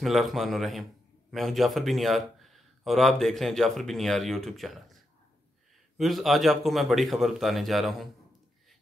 बिसमीम मैं हूँ जाफ़र बिन यार और आप देख रहे हैं जाफ़र बिन यार यूट्यूब चैनल। व्यूज़ आज आपको मैं बड़ी खबर बताने जा रहा हूँ।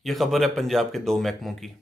ये खबर है पंजाब के दो महकमों की।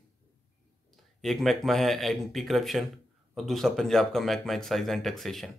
एक महकमा है एंटी करप्शन और दूसरा पंजाब का महकमा excise and taxation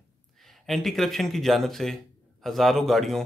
anti corruption की जानब से हज़ारों गाड़ियों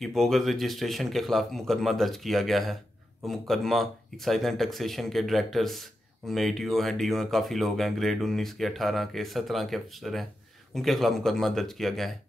की बोगस रजिस्ट्रेशन के ख़िलाफ़ मुकदमा दर्ज किया गया है। वो मुकदमा एक्साइज एंड टैक्सेशन के डायरेक्टर्स उनमें ए टी ओ हैं डी ओ हैं, काफ़ी लोग हैं, ग्रेड उन्नीस के, अठारह के, सत्रह के अफसर हैं। उनके खिलाफ मुकदमा दर्ज किया गया है।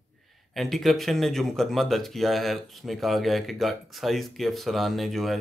एंटी करप्शन ने जो मुकदमा दर्ज किया है, उसमें कहा गया है कि एक्साइज के अफसरान ने जो है,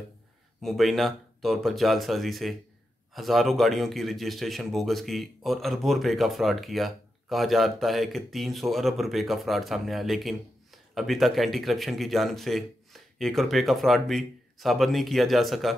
मुबैना तौर पर जालसाजी से हज़ारों गाड़ियों की रजिस्ट्रेशन बोगस की और अरबों रुपये का फ्रॉड किया। कहा जाता है कि तीन सौ अरब रुपये का फ्रॉड सामने आया, लेकिन अभी तक एंटी करप्शन की जानब से एक रुपये का फ्रॉड भी साबित नहीं किया जा सका।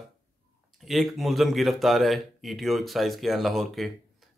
एक मुलम गिरफ़्तार है ई टी ओ एक्साइज के हैं लाहौर के।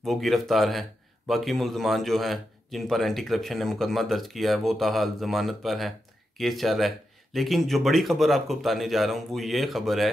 वो गिरफ़्तार हैं। बाकी मुलजमान जो हैं, जिन पर एंटी करप्शन ने मुकदमा दर्ज किया है, वो ताहाल ज़मानत पर हैं। केस चल रहा है। लेकिन जो बड़ी खबर आपको बताने जा रहा हूँ, वो ये खबर है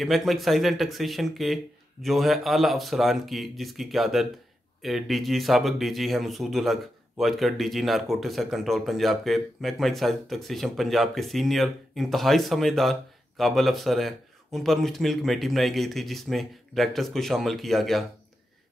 कि महकमा एक्साइज एंड टैक्सेशन के जो है आला अफसरान की, जिसकी क्यादत डी जी सबक डी जी है मसूद हक वो आजकल डी जी नारकोटिस है कंट्रोल पंजाब के, महकमा एक्साइज टैक्सेशन पंजाब के सीनियर इंतहाई समझदार, काबल अफसर हैं। उन पर मुश्तमिल कमेटी बनाई गई थी जिसमें डायरेक्टर्स को शामिल किया गया।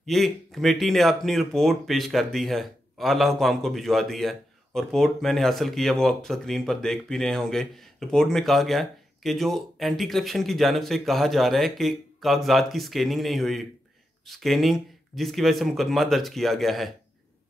ये कमेटी ने अपनी रिपोर्ट पेश कर दी है, आला हुकाम को भिजवा दी है। और रिपोर्ट मैंने हासिल की है, वो आप स्क्रीन पर देख भी रहे होंगे। रिपोर्ट में कहा गया कि जो एंटी करप्शन की जानब से कहा जा रहा है कि कागजात की स्कैनिंग नहीं हुई। स्कैनिंग जिसकी वजह से मुकदमा दर्ज किया गया है।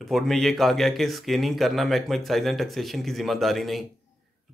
रिपोर्ट में ये कहा गया कि स्कैनिंग करना महकमा एक्साइज एंड टैक्सेशन की ज़िम्मेदारी नहीं।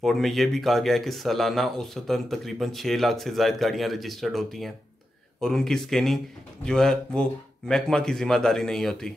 रिपोर्ट में यह भी कहा गया है कि सालाना औसतन तकरीबन छः लाख से ज़ायद गाड़ियाँ रजिस्टर्ड होती हैं और उनकी स्कैनिंग जो है वो महकमा की ज़िम्मेदारी नहीं होती।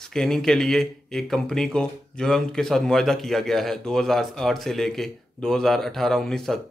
स्कैनिंग के लिए एक कंपनी को जो है उनके साथ मुआदा किया गया है 2008 से लेके 2018-19 तक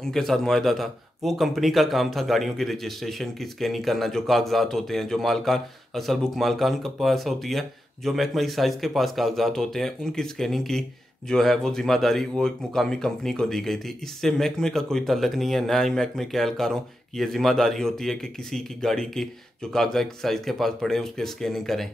उनके साथ मुआदा था। वो कंपनी का काम था गाड़ियों की रजिस्ट्रेशन की स्कैनिंग करना, जो कागजात होते हैं, जो मालकान, असल बुक मालकान के पास होती है, जो महकमा साइज़ के पास कागजात होते हैं, उनकी स्कैनिंग की जो है, वो ज़िम्मेदारी वो एक मुकामी कंपनी को दी गई थी। इससे महकमे का कोई तल्लक नहीं है। ना ही महकमे के एहलकारों की ये ज़िम्मेदारी होती है कि किसी की गाड़ी की जो कागजात एक्साइज के पास पड़े, उसके स्कैनिंग करें।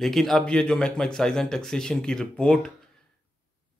लेकिन अब ये जो महकमा एक्साइज एंड टैक्सेशन की रिपोर्ट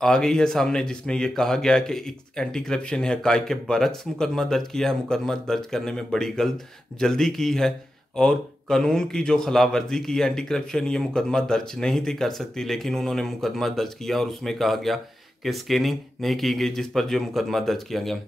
आ गई है सामने, जिसमें यह कहा गया है कि एंटी करप्शन है। काय के बरक्स मुकदमा दर्ज किया है। मुकदमा दर्ज करने में बड़ी गलत जल्दी की है। और कानून की जो खिलाफ वर्जी की है एंटी करप्शन ये मुकदमा दर्ज नहीं थी कर सकती, लेकिन उन्होंने मुकदमा दर्ज किया और उसमें कहा गया कि स्कैनिंग नहीं की गई, जिस पर जो मुकदमा दर्ज किया गया।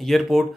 ये रिपोर्ट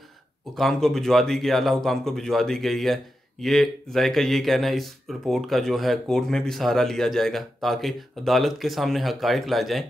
हुकाम को भिजवा दी गई, आला हुकाम को भिजवा दी गई है। ये जायका ये कहना है, इस रिपोर्ट का जो है कोर्ट में भी सहारा लिया जाएगा, ताकि अदालत के सामने हकायक लाए जाए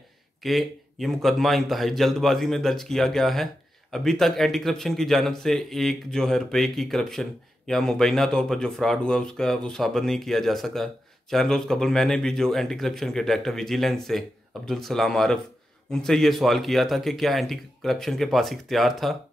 कि ये मुकदमा इंतहाई जल्दबाजी में दर्ज किया गया है। अभी तक एंटी करप्शन की जानब से एक जो है रुपये की करप्शन या मुबैना तौर पर जो फ्रॉड हुआ उसका, वो साबित नहीं किया जा सका। चंद रोज़ कबल मैंने भी जो एंटी करप्शन के डायरेक्टर विजिलेंस से, अब्दुल सलाम आरफ, उनसे ये सवाल किया था कि क्या एंटी करप्शन के पास इख्तियार था?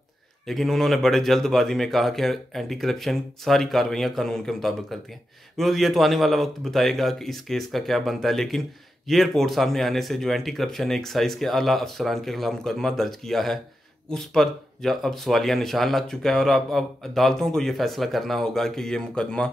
लेकिन उन्होंने बड़े जल्दबाजी में कहा कि एंटी करप्शन सारी कार्रवाइयाँ कानून के मुताबिक करती हैं। ये तो आने वाला वक्त बताएगा कि इस केस का क्या बनता है, लेकिन ये रिपोर्ट सामने आने से जो एंटी करप्शन ने एक्साइज के आला अफसरान के खिलाफ मुकदमा दर्ज किया है उस पर अब सवालिया निशान लग चुका है और अब अब अदालतों को ये फैसला करना होगा कि ये मुकदमा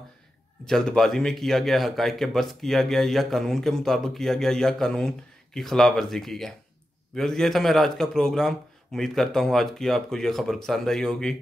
जल्दबाजी में किया गया हक के बस किया गया, या कानून के मुताबिक किया गया, या कानून की खिलाफ वर्जी की गई। ये था मेरा आज का प्रोग्राम। उम्मीद करता हूँ आज की आपको यह खबर पसंद आई होगी।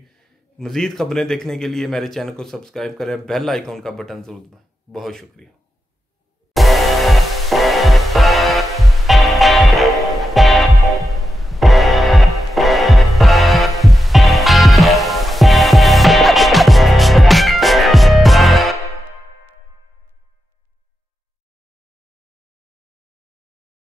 मज़ीद खबरें देखने के लिए मेरे चैनल को सब्सक्राइब करें, बेल आइकॉन का बटन ज़रूर दबाएँ। बहुत शुक्रिया।